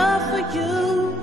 love for you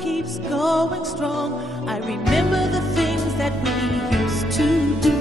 keeps going strong. I remember the things that we used to do.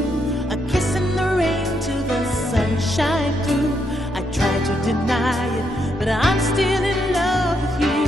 A kiss in the rain till the sunshine through. I try to deny it, but I'm still in love with you.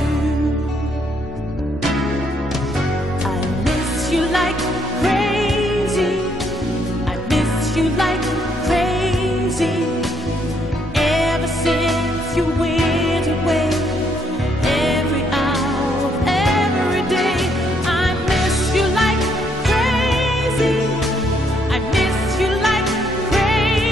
I miss you like crazy. I miss you like